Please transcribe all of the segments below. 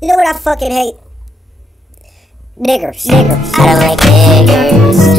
You know what I fucking hate? Niggers. Niggers. I don't like niggers.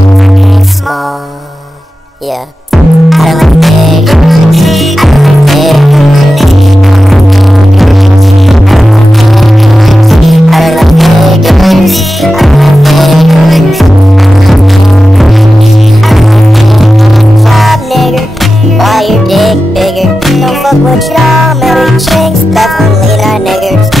fuck with y'all, chinks, definitely not niggers.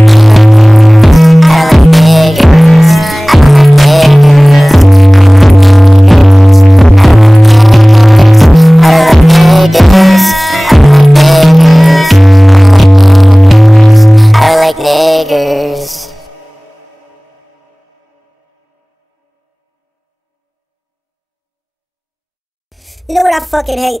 You know what I fucking hate?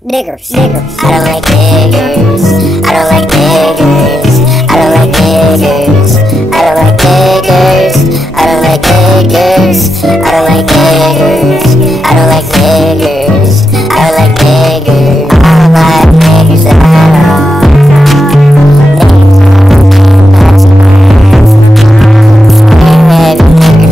Niggers. Niggers. I don't like niggers. I don't like niggers. I don't like niggers. I don't like niggers. I don't like niggers. I don't like niggers.